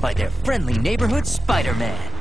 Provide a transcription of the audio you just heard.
by their friendly neighborhood Spider-Man.